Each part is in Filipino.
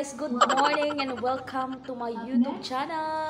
guys, good morning and welcome to my YouTube channel.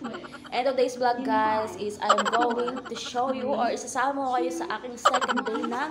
And today's vlog guys. is I'm going to show you or isasama ko kayo sa aking second day ng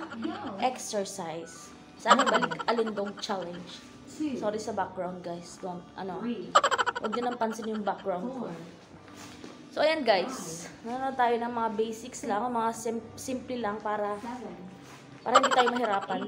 exercise. Sa aking balik alindong challenge. Sorry sa background guys. Don't, ano, huwag nyo nang pansin yung background ko. So ayan guys, nanonood tayo ng mga basics lang, mga sim- simple lang para para hindi tayo mahirapan.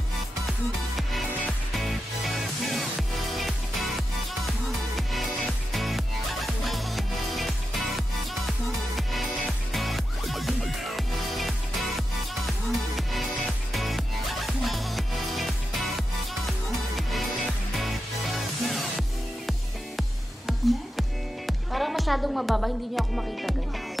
Masyadong mababa, hindi niyo ako makita guys.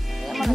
Kaya mga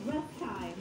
Rest time.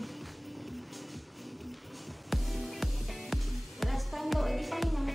Rest time daw, edi pa yun ah.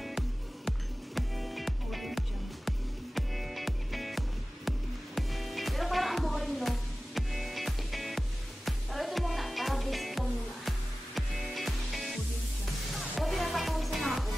Pero parang ang boring no? Pero ito muna, para basic lang na ako.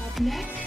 Up next,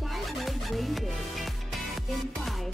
side leg raises. In five,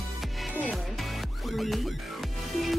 four, three, two,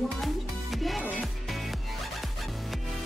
one, go.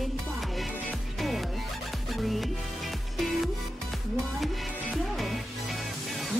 In five, four, three, two, one, go.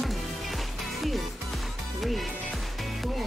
One, two, three, four,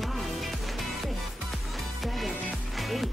five, six, seven, eight,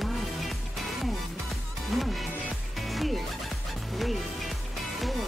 nine, ten. One, two, three, four,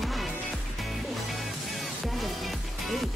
five, six, seven, eight,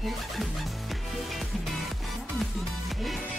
15, 16, 17, 18.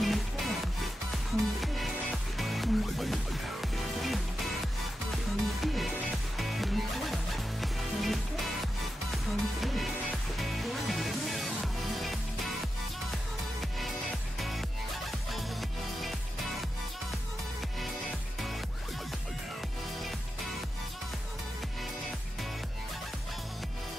Thank you.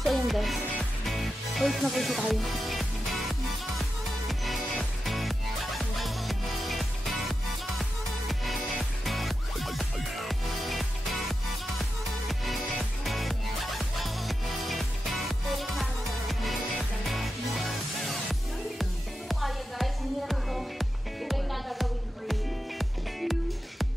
So, yun guys. Ulit na po tayo.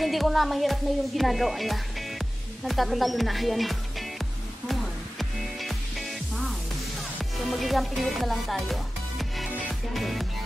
Kasi hindi ko na mahirap na yung ginagawa niya. Nagtatatalo na. Ayan. So, mag-jumping loop na lang tayo. Jumping.